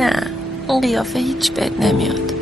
نه. اون قیافه هیچ بد نمیاد.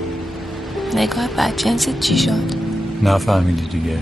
نگاه بدجنس چی شد؟ نفهمیدی دیگه.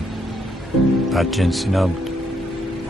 بدجنسی نبود.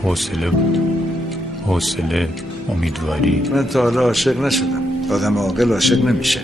حوصله بود. حوصله امیدواری. من تا حالا عاشق نشدم. آدم عاقل عاشق نمیشه.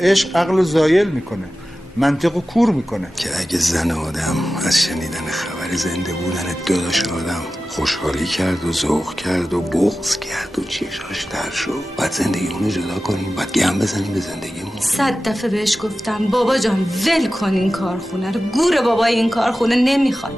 عشق عقل رو زایل می‌کنه. منطق و کور می‌کنه. که اگه زن آدم از شنیدن خبر زنده بودن داداش آدم. خوشحالی کرد و ذوق کرد و بغض کرد و چشاش در شد. باید زندگیمون رو جدا کنیم باید گم بزنیم به زندگیمون. صد دفعه بهش گفتم بابا جان ول کن این کارخونه رو. گور بابای این کارخونه نمی‌خواد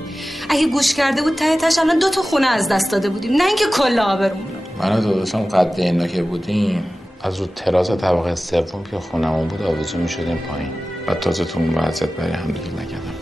اگه گوش کرده بود ته تش الان دو تا خونه از دست داده بودیم. نه اینکه کل آبرون من و داداشم قد اینا که بودیم از رو تراز طبقه سوم که خونمون بود آویزون می شدیم پایین. و تازه تو اون وضعیت برای هم دیگه نکردم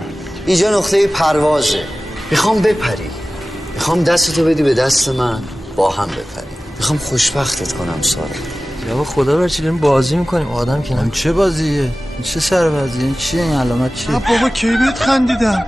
اینجا نقطه پروازه. می‌خوام بپری. می‌خوام دستتو بدی به دست من با هم بپری. می‌خوام خوشبختت کنم سارا. یا خدا بر چی بازی می‌کنیم؟ آدم که این چه بازیه؟ این چه سر بازیه این چیه؟ این علامت چیه؟ بابا کی بهت خندیدم؟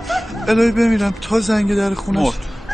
الهی بمیرم تا زنگ در خونش.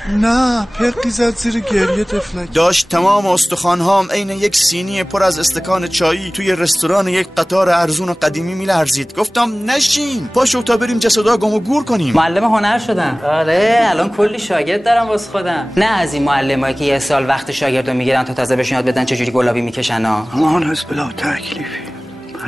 نه پرقی زد زیر گریه تفلک. داشت تمام استخوانهام عین یک سینی پر از استکان چایی توی رستوران یک قطار ارزون و قدیمی میلرزید. گفتم نشین پاشو تا بریم جسدا گم و گور کنیم. معلم هنر شدم آره الان کلی شاگرد دارم واسه خودم. نه از این معلمایی که یه سال وقت شاگردو می‌گیرن تا تازه بهشون یاد بدن چجوری گلابی می‌کشن ها. ما از بلا تکلیفی.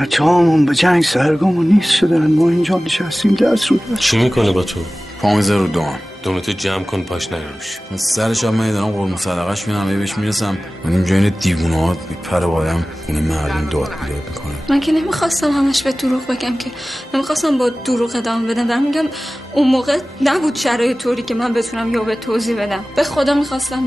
بچه همون به جنگ سرگم و نیست شدن. ما اینجا نشستیم درس رو چی می‌کنه با تو؟ پامیزه رو دوام دومتو جمع کن پاش نروش سرش هم من دارم قرم صدقش میدم بهش می‌رسم. من اینجا این دیوونه ها میپره بایم خونه مردم داد بیداد می‌کنه من که نمی‌خواستم همش به دروغ بگم که نمی‌خواستم با دروغ ادامه بدم. دارم میگم اون موقع نبود شرایط طوری که من بتونم یا به توضیح بدم. به خدا می‌خواستم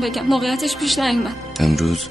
بگم. موقعیتش پیش نیومد. امروز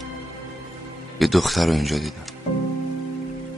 یه دختر رو اینجا دیدم.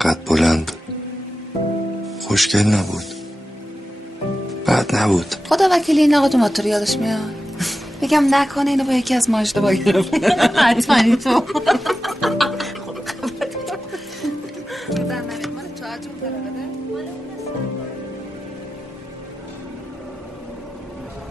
قد بلند. خوشگل نبود. بد نبود. خدا وکیلی این آقا تو یادش میاد؟ بگم نکنه اینو با یکی از ما اشتباه گرفت. حتما تو.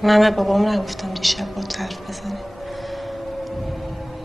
من به بابام نگفتم دیشب با طرف بزنه.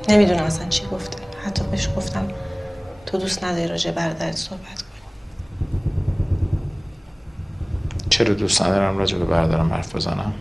نمی‌دونم اصلا چی گفته. حتی بهش گفتم تو دوست نداری راجع برادرت صحبت کنی چرا دوست ندارم راجع به برادرم حرف بزنم.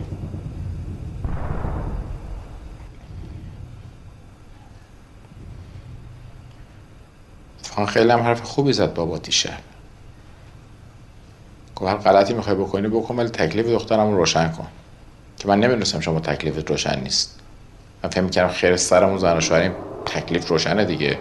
فان خیلی هم حرف خوبی زد بابا دیشب. گفت هر غلطی می‌خوای بکنی بکن ولی تکلیف دخترم رو روشن کن. که من نمی‌دونستم شما تکلیفت روشن نیست. من فهم می‌کردم خیر سرمون زن و شوهریم تکلیف روشنه دیگه.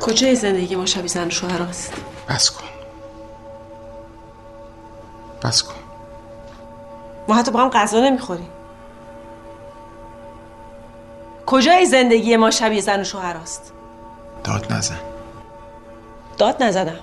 کجای زندگی ما شبیه زن و شوهر است بس کن. بس کن. ما حتی با هم غذا نمی‌خوریم. کجای زندگی ما شبیه زن و شوهر است؟ داد نزن. داد نزدم.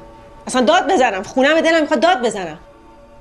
اصلا داد بزنم. خونم دلم می‌خواد داد بزنم.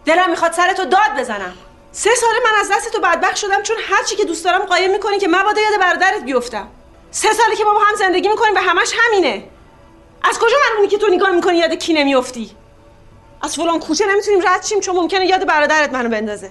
دلم می‌خواد سر تو داد بزنم. سه ساله من از دست تو بدبخت شدم چون هر چی که دوست دارم قایم می‌کنی که مبادا یاد برادرت بیفتم. سه ساله که ما با هم زندگی می‌کنیم و همش همینه. از کجا معلومه که تو نگاه می‌کنی یاد کی نمیافتی از فلان کوچه نمی‌تونیم رد شیم چون ممکنه یاد برادرت منو بندازه.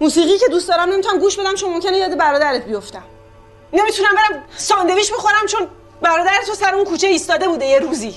موسیقی که دوست دارم نمی‌تونم گوش بدم چون ممکنه یاد برادرت بیفتم. نمی‌تونم برم ساندویچ بخورم چون برادرت تو سر اون کوچه ایستاده بوده یه روزی.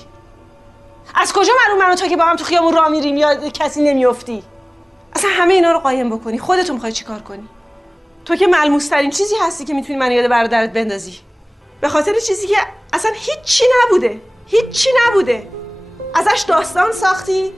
از کجا معلوم منو تو که با هم تو خیابون راه میریم یا کسی نمیافتی اصلا همه اینا رو قایم بکنی. خودتون می‌خوای چیکار کنی؟ تو که ملموس ترین چیزی هستی که می‌تونی منو یاد برادرت بندازی. به خاطر چیزی که اصلا هیچی نبوده. هیچی نبوده. ازش داستان ساختی.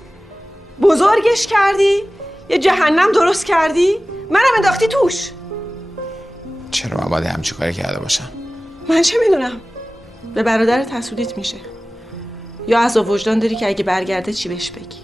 بزرگش کردی؟ یه جهنم درست کردی؟ منم انداختی توش. چرا من باید همچی کاری کرده باشم؟ من چه می‌دونم؟ به برادر تسولیت میشه. یا از وجدان داری که اگه برگرده چی بهش بگی؟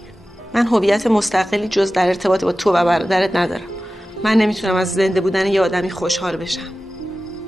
من هویت مستقلی جز در ارتباط با تو و برادرت ندارم. من نمی‌تونم از زنده بودن یه آدمی خوشحال بشم.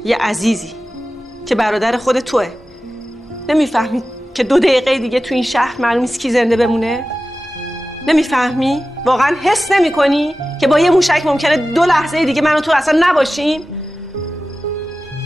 یه عزیزی که برادر خود توه. نمی‌فهمی که دو دقیقه دیگه تو این شهر معلوم نیست کی زنده بمونه؟ نمی‌فهمی؟ واقعا حس نمی‌کنی که با یه موشک ممکنه دو لحظه دیگه من و تو اصلا نباشیم؟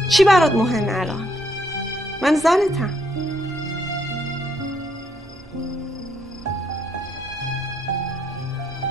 چی برات مهمه الان؟ من زنتم.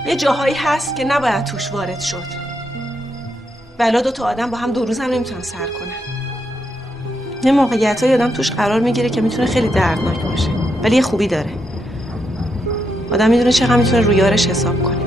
یه جاهایی هست که نباید توش وارد شد. ولا دو تا آدم با هم دو روز هم نمی‌تونن سر کنن. یه موقعیت های آدم توش قرار می‌گیره که می‌تونه خیلی دردناک باشه. ولی یه خوبی داره. آدم می‌دونه چقدر می‌تونه روی یارش حساب کنه.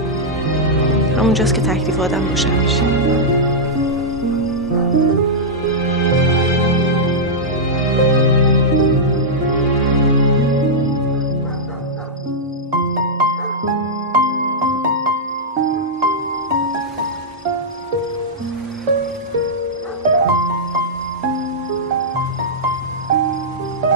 همونجاست که تکلیف آدم روشن میشه.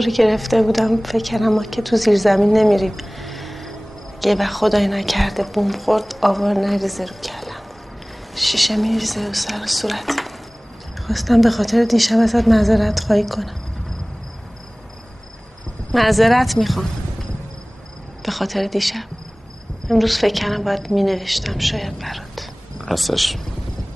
رو گرفته بودم. فکر ما که تو زیر زمین نمیریم. یه وقت خدای نکرده بوم خورد آوار نریزه رو کلم. شیشه میریزه رو سر و صورت. خواستم به خاطر دیشب ازت معذرت خواهی کنم. معذرت می‌خوام. به خاطر دیشب امروز فکر کردم باید مینوشتم شاید برات. راستش.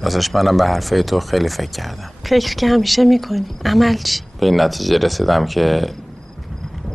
راستش منم به حرفای تو خیلی فکر کردم. فکر که همیشه می‌کنی. عمل چی؟ به این نتیجه رسیدم که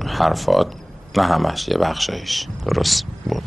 حرفات نه همش یه بخشایش درست بود.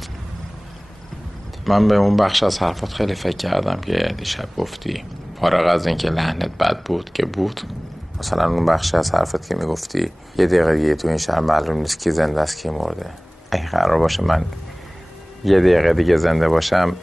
من به اون بخش از حرفات خیلی فکر کردم که دیشب گفتی. فارغ از اینکه لحنت بد بود که بود. مثلا اون بخش از حرفت که می‌گفتی یه دقیقه تو این شهر معلوم نیست کی زنده است کی مرده. اگه قرار باشه من یه دقیقه دیگه زنده باشم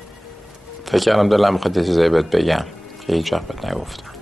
فکر کردم دلم می‌خواد یه چیزایی بهت بگم که هیچ وقت بهت نگفتم.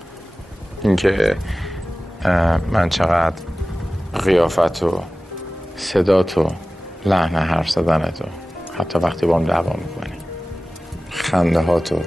اینکه من چقدر قیافت و صدات و لحن حرف زدنت و حتی وقتی با هم دعوا می‌کنی. خنده ها تو.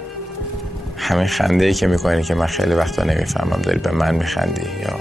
همین خنده ای که می‌کنی که من خیلی وقتا نمی‌فهمم داری به من میخندی یا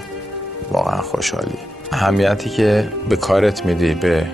واقعا خوشحالی. اهمیتی که به کارت میدی به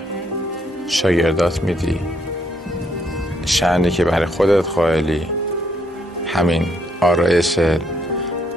شاگردات میدی شعنی که برای خودت قائلی همین آرایش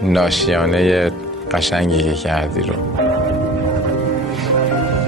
ناشیانه قشنگی که کردی رو.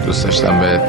دوست داشتم به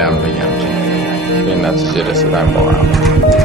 هم بگم که به نتیجه رسیدم با هم.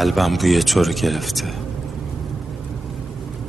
قلبم بوی تو رو گرفته.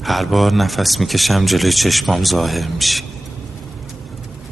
هر بار نفس می‌کشم جلوی چشمام ظاهر میشی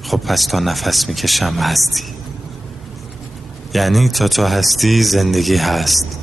خب پس تا نفس می‌کشم هستی. یعنی تا تو هستی زندگی هست.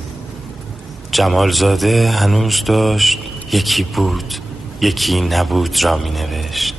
جمالزاده هنوز داشت یکی بود یکی نبود را می نوشت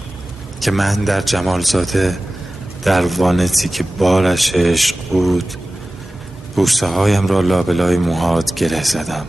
که من در جمالزاده در وانتی که بارش عشق بود بوسه هایم را لابلای موهات گره زدم.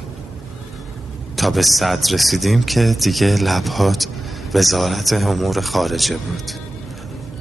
تا به صد رسیدیم که دیگه لبهات وزارت امور خارجه بود.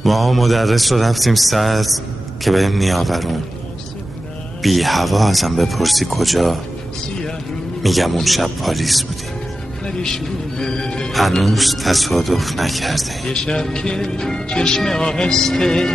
ما مدرس رو رفتیم صد که بریم نیاورون. بی هوا ازم بپرسی کجا. میگم اون شب پاریس بودیم. هنوز تصادف نکرده. یه شب که چشم آهسته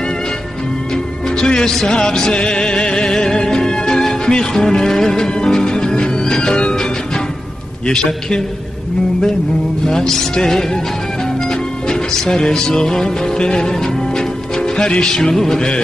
توی سبزه می‌خونه. یه شب که مو به مو مسته سر زلفه پریشونه.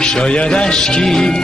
شاید اشکی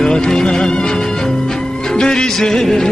یاد من بریزه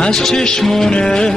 از چشمونه.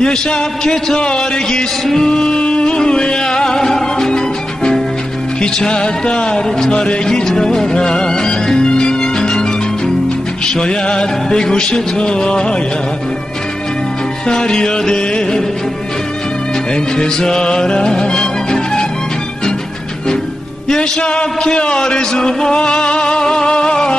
یه شب که تارگی سویم در تارگی تارم شاید به گوش تو آید فریاد انتظارم. یه شب که آرزوهایم.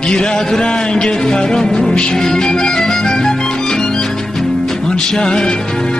گیرد رنگ فراموشی. آن شب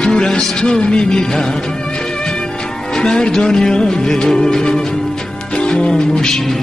دور از تو میمیرم. بر دنیای خاموشی.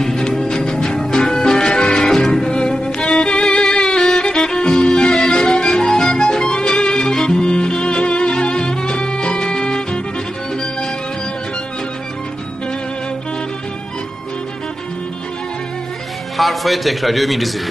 حرفای تکراری رو میریزی دور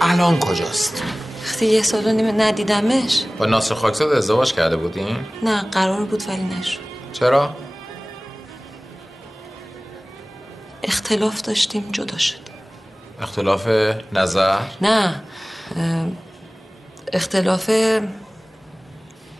الان کجاست؟ وقتی یه سال و نیمه ندیدمش. با ناصر خاکزاد ازدواج کرده بودین؟ نه قرار بود ولی نشد. چرا؟ اختلاف داشتیم جدا شدیم اختلاف نظر؟ نه اختلاف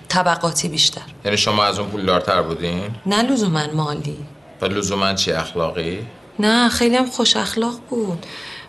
طبقاتی بیشتر. یعنی شما از اون پولدارتر بودین؟ نه لزوما مالی. و لزوما چی اخلاقی؟ نه خیلی هم خوش اخلاق بود.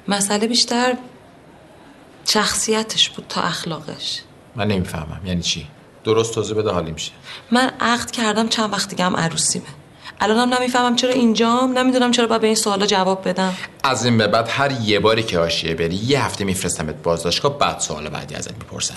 مسئله بیشتر شخصیتش بود تا اخلاقش. من نمی‌فهمم یعنی چی؟ درست توضیح بده حالی میشه. من عقد کردم چند وقت دیگه هم عروسیمه. الانم نمی‌فهمم چرا اینجام نمی‌دونم چرا باید به این سوالا جواب بدم. از این به بعد هر یه باری که حاشیه بری یه هفته میفرستمت بازداشتگاه بعد سوال بعدی ازت می‌پرسن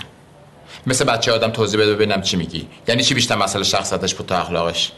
مثل بچه آدم توضیح بده ببینم چی میگی. یعنی چی بیشتر مسئله شخصیتش بود تا اخلاقش؟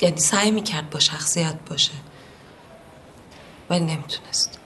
یعنی سعی می‌کرد با شخصیت باشه. ولی نمی‌تونست.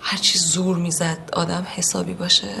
هرچی زور می‌زد آدم حسابی باشه.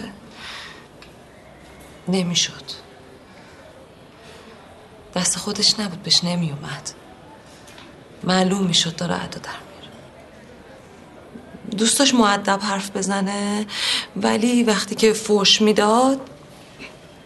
نمی‌شد. دست خودش نبود بهش نمیومد معلوم می‌شد داره ادا در میره. دوستاش معدب حرف بزنه ولی وقتی که فوش می‌داد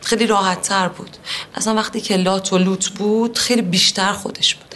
خیلی راحت تر بود. اصلا وقتی که لات و لوت بود خیلی بیشتر خودش بود.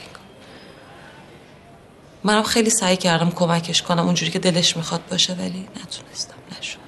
منم خیلی سعی کردم کمکش کنم اونجوری که دلش می‌خواد باشه ولی نتونستم نشد.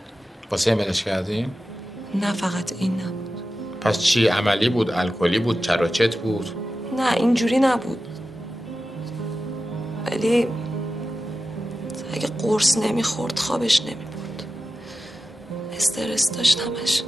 واسه ایمیلش کردین نه فقط این نبود. پس چی عملی بود الکلی بود چراچت بود؟ نه اینجوری نبود. ولی اگه قرص نمی‌خورد خوابش نمی‌برد. استرس داشت همش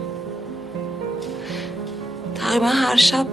تقریبا هر شب.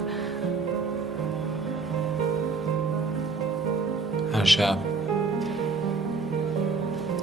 هر شب.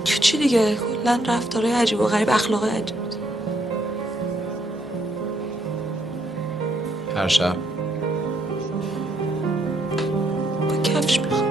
چی دیگه؟ کلا رفتارهای عجیب و غریب اخلاق عجیب. هر شب. با کفش می‌خواد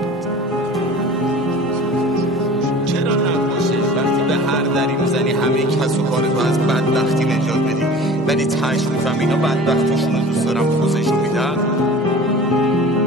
چرا نباشه وقتی به هر دری می‌زنی همه کس و کار تو از بدبختی نجات بدی؟ ولی تش میفهم اینا بدبختیشون رو دوست دارم پوزشو میدن.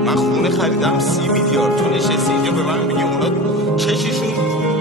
من خونه خریدم سی میلیارد. تو نشستی اینجا به من میگی اونا چششون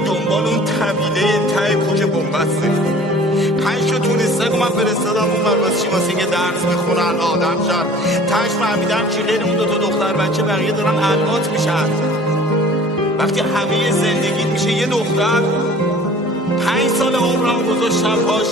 دنبال اون طویله ته کوچه بنبسته پنج تا تونستک من فرستادم اون بر واسه چی؟ واسه اینکه درس بخونن. آدم شن تش فهمیدم که غیر اون دو تا دختر بچه بقیه دارن الوات میشن. وقتی همه زندگی میشه یه دختر پنج سال عمرم گذاشتم پاش.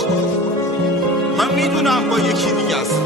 من می‌دونم با یکی دیگه است.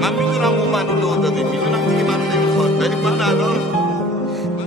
من می‌دونم اون منو لو داده. می‌دونم دیگه منو نمی‌خواد. ولی من الان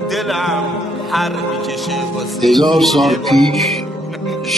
دلم هر می‌کشه واسه هزار سال پیش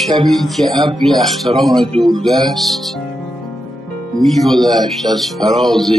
شبی که ابر اختران دوردست میگذشت از فراز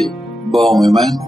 بام من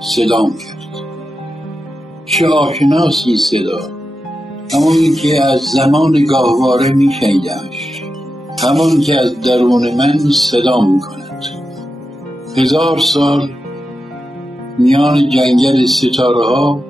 صدام کرد. چه آشناسی صدا. همون که از زمان گاهواره میشنیدمش همان که از درون من صدا می‌کند. هزار سال میان جنگل ستاره ها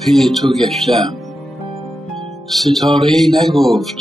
پی تو گشتم. ستاره نگفت.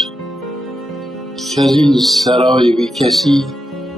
که از این سرای بی کسی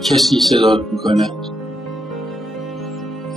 کسی صدات می‌کند.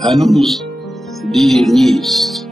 هنوز دیر نیست.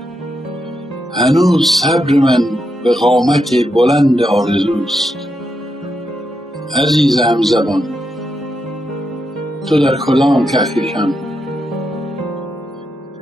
هنوز صبر من به قامت بلند آرزوست. عزیز هم زبان تو در کدام کهکشان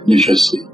نشستی؟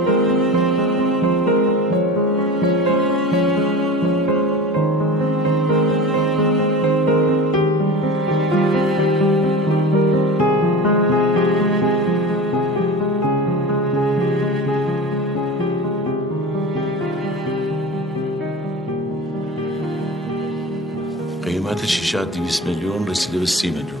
شیشه از 200 میلیون رسیده به 30 میلیون.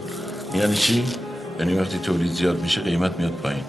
یعنی چی؟ یعنی وقتی تولید زیاد میشه قیمت میاد پایین.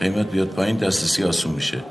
قیمت بیاد پایین دسترسی آسون میشه.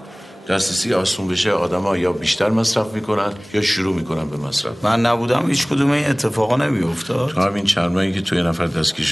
دسترسی آسون بشه آدما یا بیشتر مصرف می‌کنن یا شروع می‌کنن به مصرف. من نبودم هیچ کدوم این اتفاقا نمیافتاد. تو همین چند ماهی که تو یه نفر دستگیر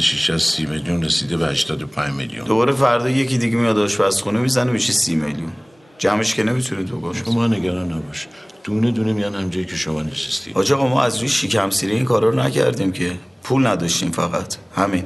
شیشه از 30 میلیون رسیده به 85 میلیون. دوباره فردا یکی دیگه میاد آشپزخونه می‌زنه میشه سی میلیون. جمعش که نمی‌تونید تو باش شما نگران نباش. دونه دونه میان همجایی که شما نشستی. آجا آقا ما از روی شیکم سیری این کارا رو نکردیم که. پول نداشتیم فقط. همین.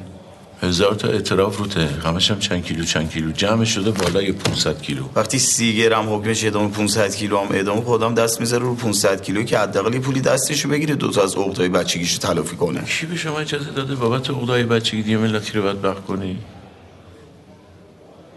هزار تا اعتراف روته همش هم چند کیلو چند کیلو. جمع شده بالای 500 کیلو. وقتی سی گرم حکمش ادامه 500 کیلو هم ادامه خودم دست می‌ذاره رو 500 کیلو که حداقل پولی دستشو بگیره دو تا از عقدای بچگیشو تلافی کنه. کی به شما اجازه داده بابت عقدای بچگی دیگه ملتی رو بدبخت کنی؟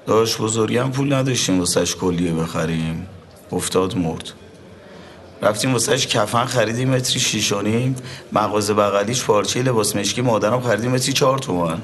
داشت بزرگی هم پول نداشتیم واسش کلیه بخریم. افتاد مرد. رفتیم واسهش کفن خریدیم متری شیشانیم مغازه بغلیش پارچه لباس مشکی مادرم خریدیم متری چهار تومن.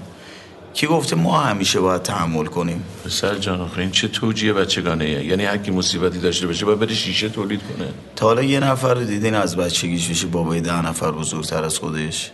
کی گفته ما همیشه باید تحمل کنیم؟ پسر جان آخه این چه توجیه بچگانه ایه؟ یعنی هر کی مصیبتی داشته باشه باید بره شیشه تولید کنه. تا حالا یه نفر رو دیدین از بچگیش بشه بابای ده نفر بزرگتر از خودش؟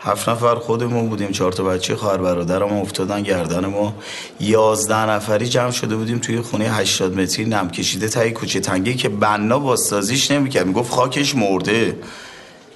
هفت نفر خودمون بودیم چهار تا بچه خواهر برادرم افتادن گردن ما یازده نفری جمع شده بودیم توی خونه 80 متری نم کشیده تایی کوچه تنگی که بنا بازسازیش نمی‌کرد. می‌گفت خاکش مرده.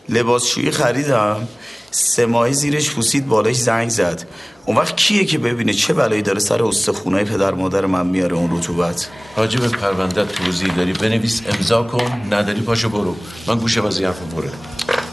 لباسشویی خریدم. سه ماهی زیرش پوسید بالاش زنگ زد. اون وقت کیه که ببینه؟ چه بلایی داره سر استخونای پدر مادر من میاره اون رطوبت؟ حاجی به پرونده توضیح داری. بنویس امضا کن نداری پاشو برو. من گوشم از این حرف بره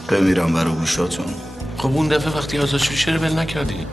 بمیرم برای گوشاتون. خب اون دفعه وقتی آزاد شدی چرا ول نکردی؟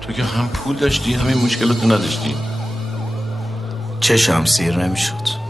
تو که هم پول داشتی همین مشکلاتو نداشتی. چشم سیر نمی‌شد.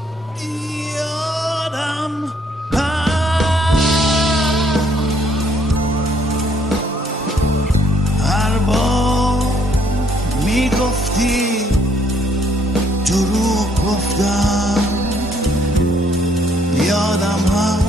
یادم هست.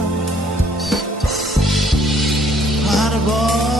هر بار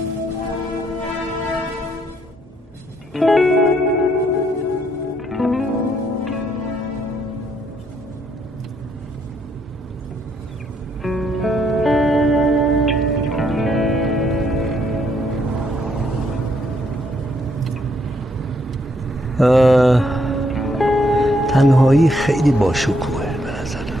خیلی باشکوهه به نظرم.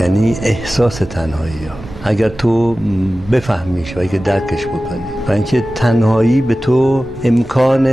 یعنی احساس تنهایی ها. اگر تو بفهمیش و اگه درکش بکنی. و اینکه تنهایی به تو امکان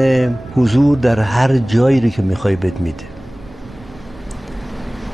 حضور در هر جایی رو که می‌خوای بهت میده.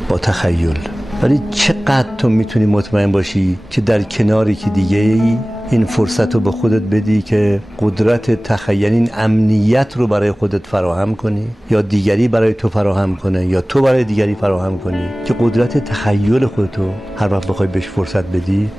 با تخیل. ولی چقدر تو می‌تونی مطمئن باشی که در کناری که دیگه ای این فرصت رو به خودت بدی که قدرت تخیل این امنیت رو برای خودت فراهم کنی یا دیگری برای تو فراهم کنه یا تو برای دیگری فراهم کنی که قدرت تخیل خودتو هر وقت بخوای بهش فرصت بدی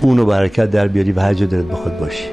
اونو برکت در بیاری و هر جا دلت بخواد باشی.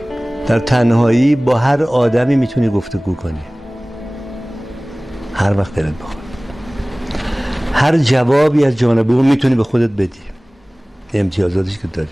در تنهایی با هر آدمی می‌تونی گفتگو کنی. هر وقت دلت بخواد. هر جوابی از جانب اون می‌تونی به خودت بدی. امتیازاتش که داری.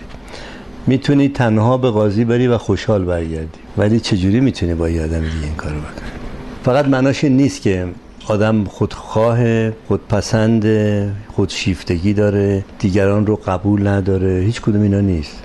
می‌تونی تنها به قاضی بری و خوشحال برگردی. ولی چجوری می‌تونی با یه آدم دیگه این کارو بکنی؟ فقط معناش نیست که آدم خودخواه خودپسند خودشیفتگی داره دیگران رو قبول نداره. هیچ کدوم اینا نیست.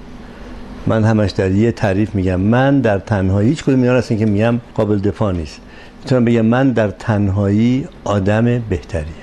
من همش در یه تعریف میگم. من در تنهایی هیچ کدوم اینا هستن که میگم قابل دفاع نیست. می‌تونم بگم من در تنهایی آدم بهتریم.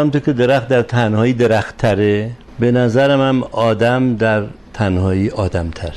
همونطور که درخت در تنهایی درخت تره به نظرم هم آدم در تنهایی آدم تر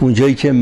اونجایی که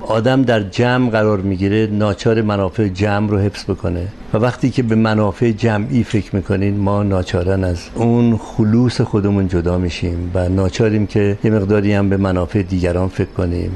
آدم در جمع قرار می‌گیره ناچار منافع جمع رو حفظ بکنه و وقتی که به منافع جمعی فکر می‌کنین ما ناچارن از اون خلوص خودمون جدا میشیم و ناچاریم که یه مقداری هم به منافع دیگران فکر کنیم.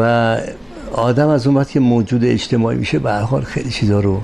و آدم از اون وقت که موجود اجتماعی میشه به حال خیلی چیزا رو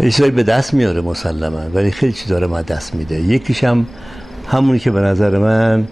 یه چیزایی به دست میاره مسلما ولی خیلی چیزا رو ما دست میده. یکیش هم همونی که به نظر من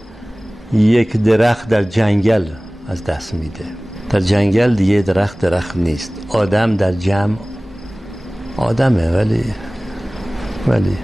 یک درخت در جنگل از دست میده. در جنگل دیگه درخت درخت نیست. آدم در جمع آدمه ولی ولی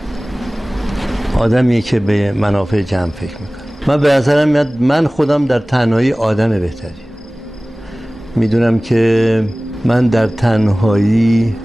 آدمیه که به منافع جمع فکر می‌کنه. من به نظرم میاد من خودم در تنهایی آدم بهتری. می‌دونم که من در تنهایی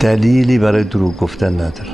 دلیلی برای دروغ گفتن ندارم.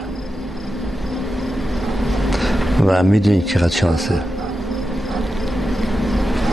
و می‌دونی چقدر شانسه.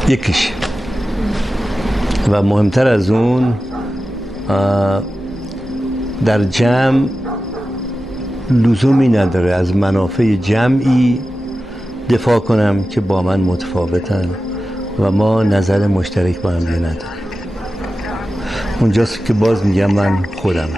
یکیش. و مهمتر از اون در جمع لزومی نداره از منافع جمعی دفاع کنم که با من متفاوتن و ما نظر مشترک با هم دیگه نداریم. اونجاست که باز میگم من خودمم.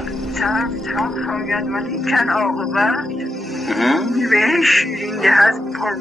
شیرین هست پر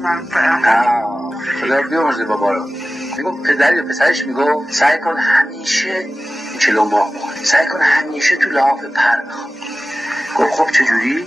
خدا بیامرزه بابا رو. میگو پدر یا پسرش میگو سعی کن همیشه چلو ماه بخوری. سعی کن همیشه تو لحاف پر بخوری. گفت خب چجوری؟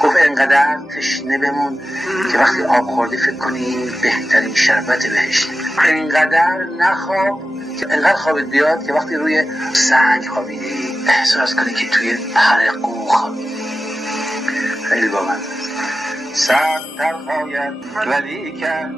گفت انقدر تشنه بمون که وقتی آب خوردی فکر کنی بهترین شربت بهشتی انقدر نخواب که انقدر خوابت بیاد که وقتی روی سنگ خوابیدی احساس کنی که توی پر قو خوابیدی. خیلی با من. سر تر خواید ولی کن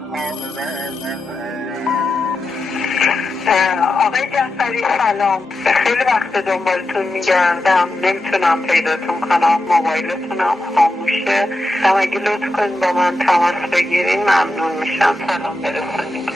آقای جعفری سلام. خیلی وقت دنبالتون میگردم. نمی‌تونم پیداتون کنم. موبایلتونم خاموشه. هم اگه لطف کنید با من تماس بگیرین ممنون میشم. سلام برسونید.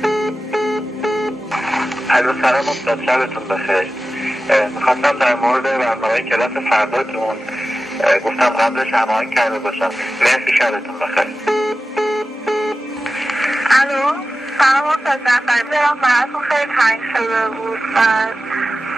الو سلام. استاد شبتون بخیر. می‌خواستم در مورد برنامه کلاس فرداتون گفتم قبلش هماهنگ کرده باشم. مرسی شبتون بخیر. الو؟ سلام براتون خیلی تنگ شده بود.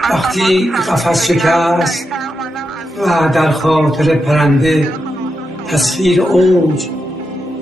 وقتی قفس شکست و در خاطر پرنده تصویر اوج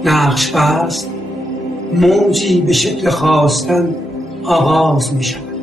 نقش بست. موجی به شکل خواستن آغاز می شود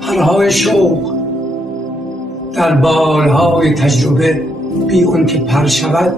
پرهای شوق در بالهای تجربه بی اون که پر شود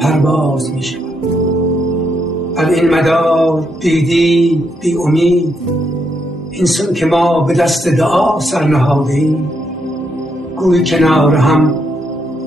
پرواز می شود. بر این مدار بیدی بی امید اینسان که ما به دست دعا سر نهادیم گوی کنار هم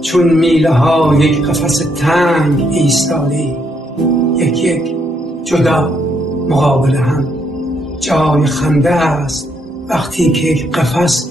چون میله ها یک قفس تنگ ایستاده یک یک جدا مقابل هم. جای خنده است وقتی که یک قفس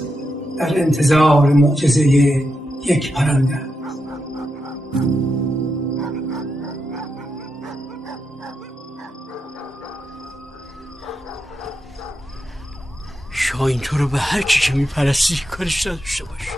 در انتظار معجزه یک پرنده. شاین تو رو به هر چی که میپرستی کارش نداشته باش.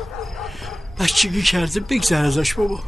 بچگی کرده بگذر ازش بابا.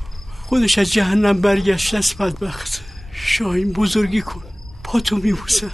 خودش از جهنم برگشته است بدبخت. شاین بزرگی کن. پاتو میبوسم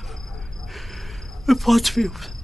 به پات میبوسم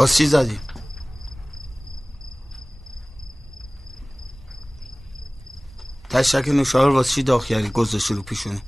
باز چی زدی؟ تشک نوشار واسه چی داغ کردی؟ رو پیشونه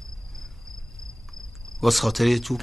واس خاطر یه توپ.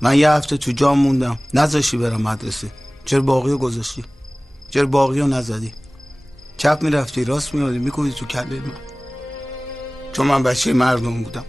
من یه هفته تو جام موندم. نذاشتی برم مدرسه. چرا باقی رو گذاشتی؟ چرا باقی رو نزدی؟ چپ می‌رفتی راست میادی می‌کنی تو کله من. چون من بچه مردم بودم.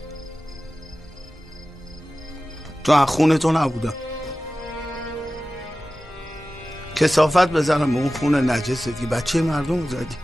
تو از خونه تو نبودم. کسافت بزنم به اون خونه نجستی بچه مردم زدی.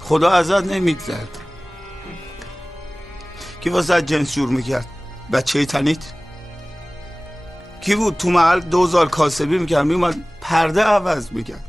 خدا ازت نمیگذرد کی واسه جنس جور می‌کرد؟ بچه تنید کی بود تو محل دوزار کاسبی می‌کرد؟ میومد پرده عوض می‌کرد.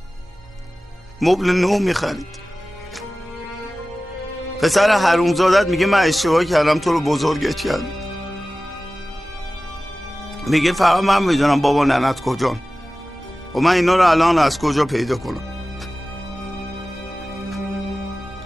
مبل نو می‌خرید. پسر حرومزادت میگه من اشتباه کردم تو رو بزرگت کردم. میگه فقط من می‌دونم بابا ننت کجان و من اینا رو الان از کجا پیدا کنم؟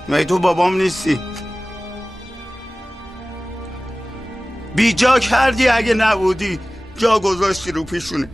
مگه تو بابام نیستی؟ بی جا کردی اگه نبودی جا گذاشتی رو پیشونه.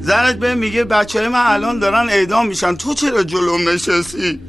زنت به میگه بچه های من الان دارن اعدام میشن. تو چرا جلوم نشستی؟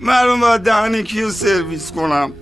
من باید دهن کیو سرویس کنم؟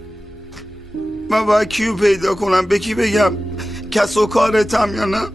من باید کیو پیدا کنم؟ به کی بگم؟ کس و کارتم یا نه؟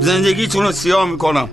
زندگیتون رو سیاه می‌کنم.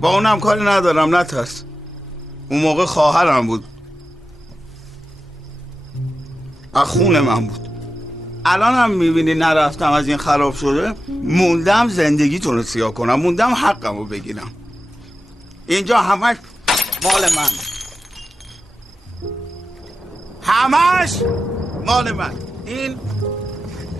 با اونم کاری ندارم نترس اون موقع خواهرم بود. از خون من بود. الان هم می‌بینی نرفتم از این خراب شده. موندم زندگیتون رو سیاه کنم؟ موندم حقم رو بگیرم. اینجا همش مال من. همش مال من. این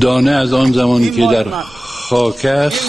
دانه از آن زمانی که در خاک است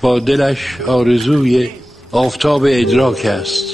با دلش آرزوی آفتاب ادراک است.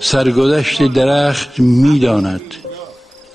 سرگذشت درخت می‌داند.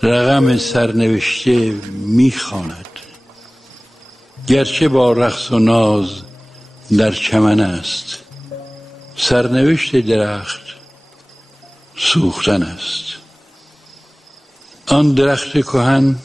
رقم سرنوشته می‌خواند. گرچه با رقص و ناز در چمن است سرنوشت درخت سوختن است. آن درخت کهن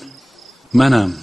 منم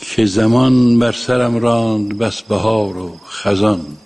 که زمان بر سرم راند بس بهار و خزان.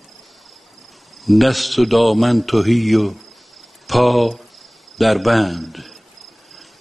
دست و دامن توهی و پا در بند.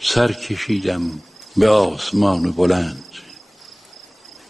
سر کشیدم به آسمان بلند.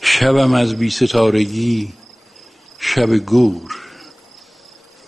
شبم از بی ستارگی شب گور.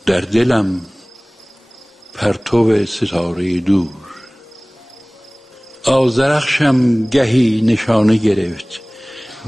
در دلم پرتو ستاره دور. آزرخشم گهی نشانه گرفت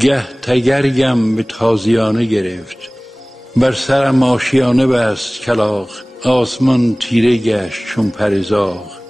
گه تگرگم به تازیانه گرفت. بر سرم آشیانه بست کلاق آسمان تیره گشت چون پرزاغ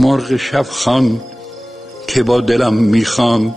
مرغ شب خان که با دلم می‌خواند.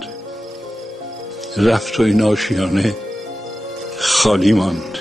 رفت و این آشیانه خالی ماند.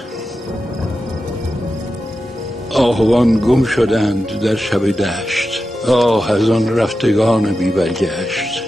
آهوان گم شدند در شب دشت. آه از آن رفتگان بی برگشت.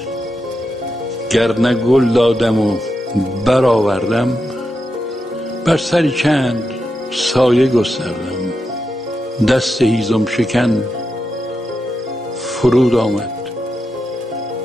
گر نه گل دادم و برآوردم بر سری چند سایه گستردم. دست هیزم شکن فرود آمد.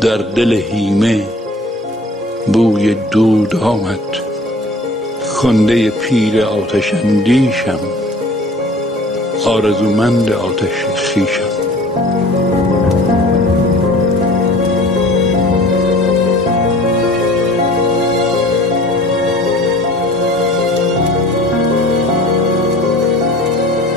در دل هیمه بوی دود آمد. کنده پیر آتش اندیشم آرزومند آتش خیشم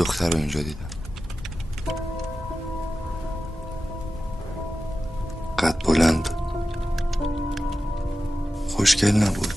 دختر رو اینجا دیدم. قد بلند. خوشگل نبود.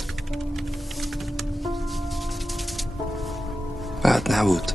بد نبود.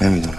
نمی‌دونم.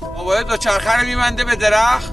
بابا دو چرخه رو میبنده به درخت.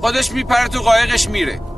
خودش میپره تو قایقش میره.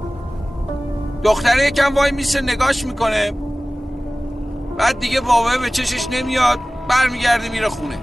دختره یکم وای میسه نگاش می‌کنه. بعد دیگه بابا به چشش نمیاد برمیگرده میره خونه.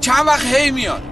چند وقت هی میاد.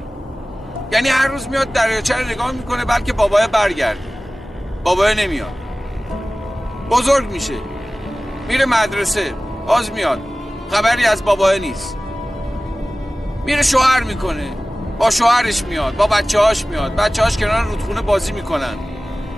یعنی هر روز میاد دریاچه رو نگاه می‌کنه بلکه بابای برگرده. بابای نمیاد. بزرگ میشه. میره مدرسه باز میاد. خبری از بابای نیست. میره شوهر می‌کنه. با شوهرش میاد با بچه هاش میاد. بچه هاش کنار رودخونه بازی می‌کنن.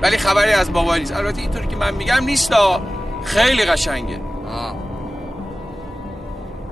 ولی خبری از بابای نیست. البته اینطوری که من میگم نیستا. خیلی قشنگه.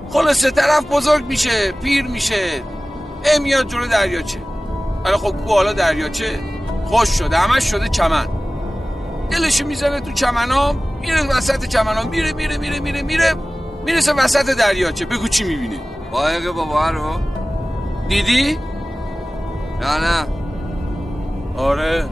خلاصه طرف بزرگ میشه پیر میشه. ای میاد جلو دریاچه ولی خب کو حالا دریاچه خوش شده همش شده چمن. دلشو می‌زنه تو چمنا میره وسط چمنا میره میره میره میره میره می‌رسه وسط دریاچه بگو چی می‌بینه. قایق بابا رو. دیدی؟ نه نه. آره.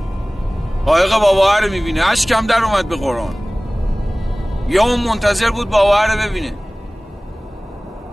قایق بابا رو می‌بینه. کم در اومد به قرآن. یا اون منتظر بود بابا رو ببینه.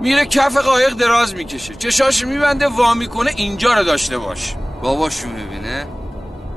میره کف قایق دراز می‌کشه. چشاش میبنده وا می‌کنه اینجا رو داشته باش. باباشو می‌بینه؟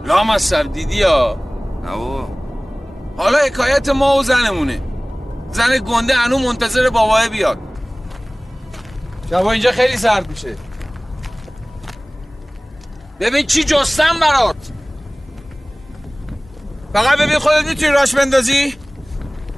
لام از سر دیدی یا؟ نه بابا. حالا حکایت ما و زنمونه. زن گنده انو منتظر بابای بیاد. شبا اینجا خیلی سرد میشه. ببین چی جستم برات. فقط ببین خودت می‌تونی راش بندازی؟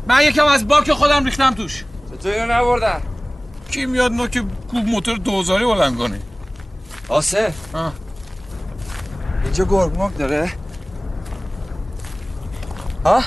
من یکم از باک خودم ریختم توش. تو اینو نبردن کی میاد نوک کوب موتور دوزاری بلند کنه؟ آسه اینجا گرگ داره؟ ها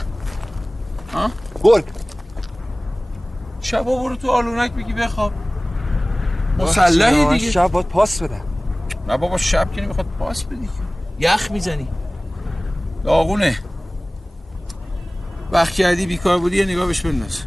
ها گرگ. شبا برو تو آلونک بگی بخواب. مسلحی دیگه. شب باید پاس بدم نه بابا شب که نمی‌خواد پاس بدی یخ می‌زنی. داغونه وقت کردی بیکار بودی یه نگاه بهش بنداز.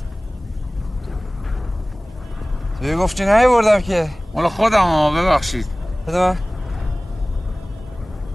توی گفتی نه بردم که. مالا خودم ها ببخشید. بده من.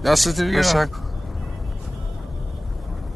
دستتو بگیرم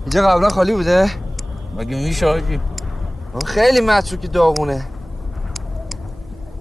اینجا قبلا خالی بوده؟ مگه میشه آجی؟ خیلی متروکی داغونه.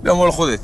به مال خودت.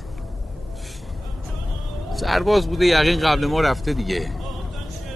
سرباز بوده یقین قبل ما رفته دیگه.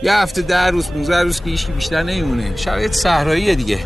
یه هفته ده روز 15 روز که ایشکی بیشتر نمیمونه. شرایط صحراییه دیگه.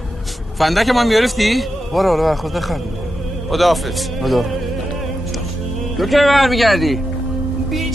فندک ما میارفتی؟ برو برو خود بخواه خدا حافظ خدا تو که برمیگردی؟ بی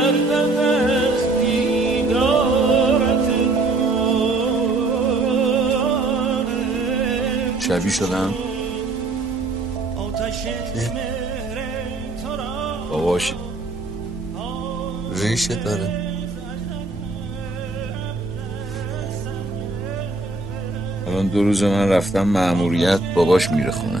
باباش میره خونه.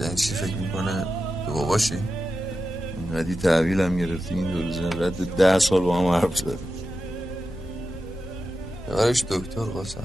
یعنی چی فکر می‌کنه؟ به باباشی؟ ندی تحویل هم گرفتی این دو روز رد ده سال با هم حرف زد یارش دکتر قاسم.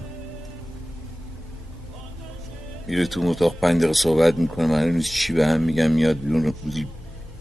میره تو اتاق پنج دقیقه صحبت می‌کنه من روز چی به هم میگم میاد بیرون روزی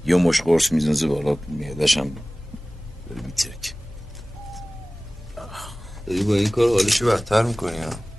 یه مش قرص میزنزه بالا میادش هم داره میترک داری با این کار حالشو بدتر می‌کنی ها؟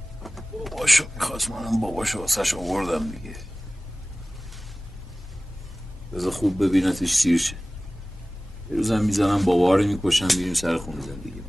باباشو می‌خواست منم باباشو واسش آوردم دیگه. بذار خوب ببینتش سیر شه. یه روزم می‌زنم بابا رو می‌کشم میریم سر خونه زندگی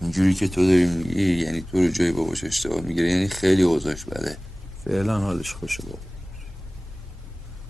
اینجوری که تو داری میگی یعنی تو رو جای باباش اشتباه می‌گیره یعنی خیلی اوضاعش بده. فعلا حالش خوشه بابا.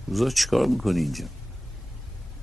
روزا چیکار می‌کنی اینجا؟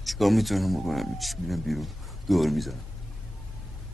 چیکار می‌تونم بکنم؟ میرم بیرون؟ دور می‌زنم.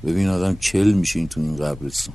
ببین آدم چل میشین تو این قبرستون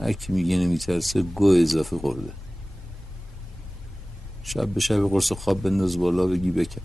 هر کی میگه نمیترسه گو اضافه خورده. شب به شب قرص خواب بنداز بالا بگی بکن.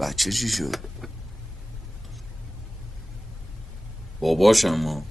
بچه چی شد؟ باباش اما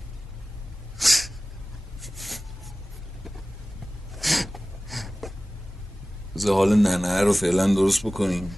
حال ننه رو فعلا درست بکنیم.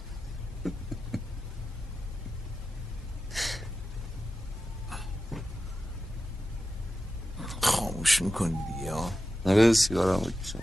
خاموش می‌کنی دیگه ها آره سیگارم بکشم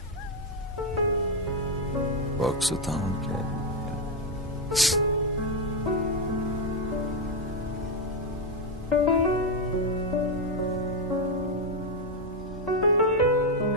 باکس رو تمام کردی.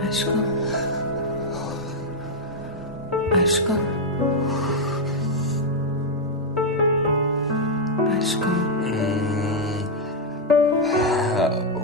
اشکان اشکان اشکان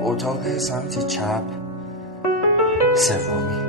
اتاق سمت چپ. سومی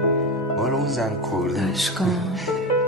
مال اون زن کرده اشکان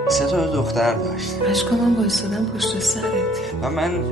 سه تا دختر داشت اشکان من بایستادم پشت سرت و من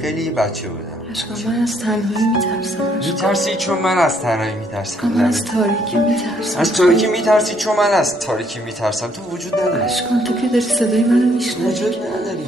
خیلی بچه بودم اشکان من از تنهایی میترسم میترسی چون من از تنهایی میترسم من از تاریکی میترسم از تاریکی میترسی چون من از تاریکی میترسم تو وجود نداری اشکان تو که داری صدای منو میشنوی وجود نداری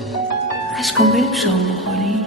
اشکان بریم شام بخوریم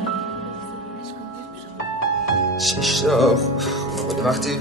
ششتا خود وقتی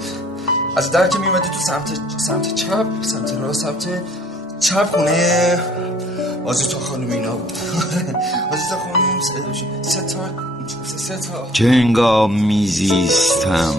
از در که میومدی تو سمت سمت چپ سمت راست سمت چپ خونه آزیتا خانم اینا بود. آزیتا خانم سه- تا سه تا چه هنگام میزیستم؟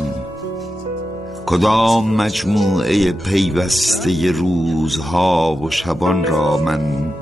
کدام مجموعه پیوسته روزها و شبان را من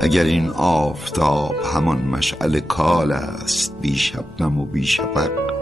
اگر این آفتاب همان مشعل کال است بی شبنم و بی شفق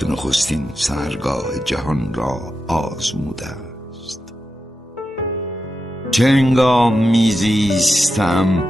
که نخستین سرگاه جهان را آزموده است. چه هنگام میزیستم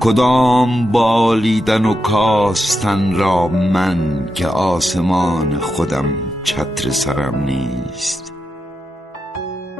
کدام بالیدن و کاستن را من که آسمان خودم چتر سرم نیست؟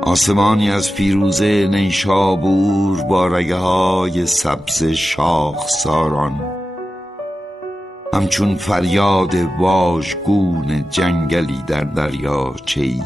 آسمانی از فیروزه نیشابور با رگه های سبز شاخساران همچون فریاد واژگون جنگلی در دریاچه‌ای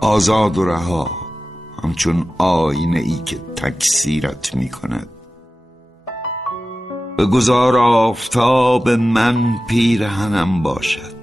آزاد و رها همچون آینه ای که تکثیرت می کند بگذار آفتاب من پیرهنم باشد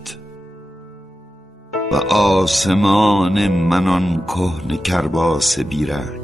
و آسمان من آن کهن کرباس بیرنگ.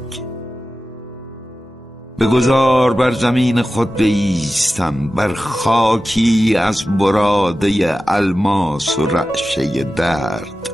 بگذار بر زمین خود بایستم بر خاکی از براده الماس و رعشه درد.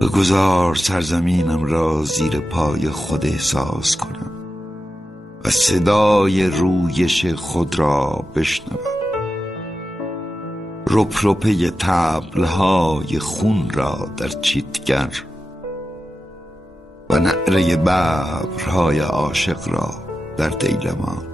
بگذار سرزمینم را زیر پای خود احساس کنم و صدای رویش خود را بشنوم. رپرپه تبلهای خون را در چیتگر و نعره ببرهای عاشق را در دیلمان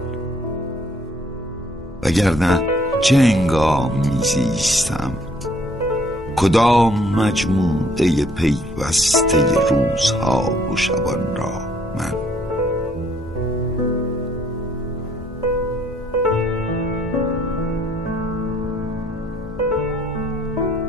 وگرنه چه انگام میزیستم؟ کدام مجموعه پیوسته روزها و شبان را من؟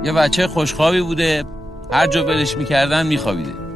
یه بچه خوشخوابی بوده هر جا ولش می‌کردن میخوابیده.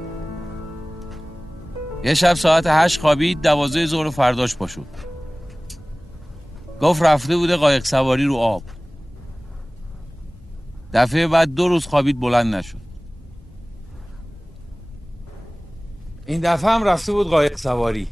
یه شب ساعت هشت خوابید دوازده ظهر فرداش پا شد گفت رفته بوده قایق سواری رو آب. دفعه بعد دو روز خوابید بلند نشد. این دفعه هم رفته بود قایق سواری.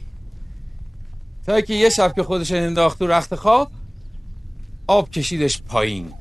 تا که یه شب که خودش انداخت تو رخت خواب آب کشیدش پایین.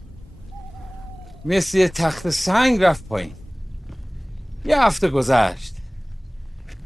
مثل تخت سنگ رفت پایین. یه هفته گذشت.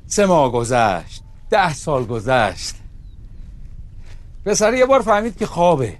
سه ماه گذشت ده سال گذشت. پسر یه بار فهمید که خوابه.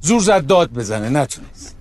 زور زد داد بزنه نتونست.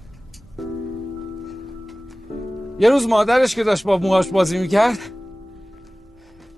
یه روز مادرش که داشت با موهاش بازی می‌کرد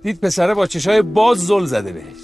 دید پسره با چشای باز زل زده بهش.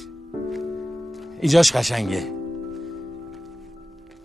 اینجاش قشنگه.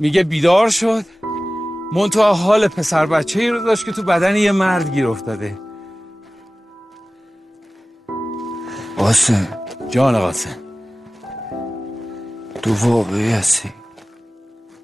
میگه بیدار شد منتها حال پسر بچه ای رو داشت که تو بدن یه مرد گیر افتاده. قاسم. جان قاسم. تو واقعی هستی؟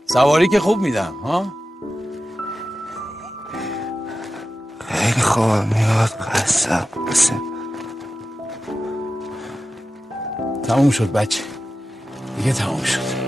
سواری که خوب میدم ها؟ خیلی خواب میاد قسم قاسم تموم شد بچه. دیگه تموم شد.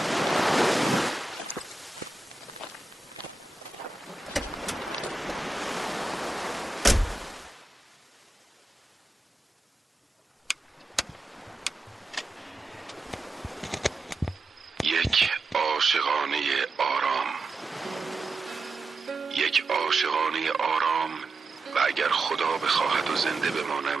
اگر خدا بخواهد و زنده بمانم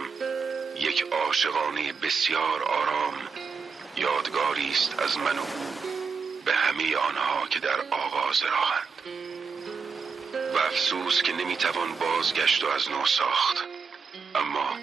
یک عاشقانه بسیار آرام یادگاری است از من و به همه آنها که در آغاز راهند. و افسوس که نمی‌توان بازگشت و از نو ساخت. اما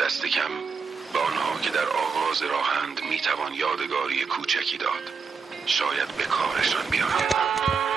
دست کم به آنها که در آغاز راهند می‌توان یادگاری کوچکی داد. شاید به کارشان بیاید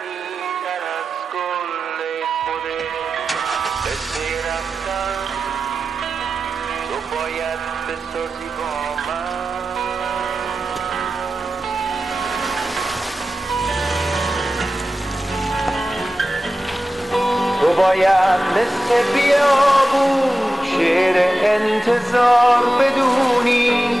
باید مثل بیابون شعر انتظار بدونی.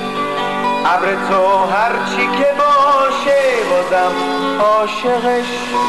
ابر تو هرچی که باشه بازم عاشقش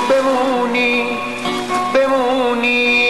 بمونی. بمونی.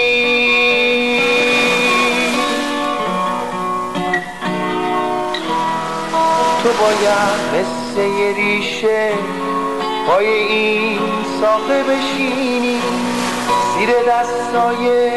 تو باید مثل یه ریشه پای این ساقه بشینی. زیر دستای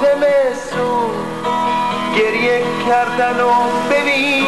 زمستون گریه کردن و ببینی.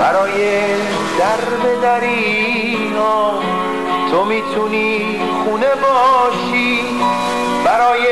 برای در به دری تو می‌تونی خونه باشی. برای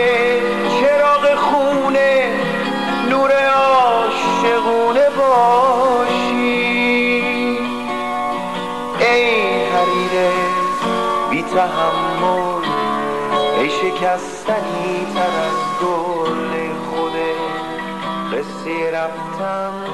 تحمل. ای شکستنی تر از گل خوده قصه رفتن.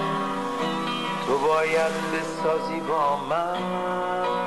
تو باید بسازی با من.